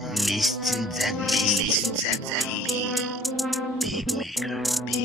Listen to me, listen to me. Big maker, big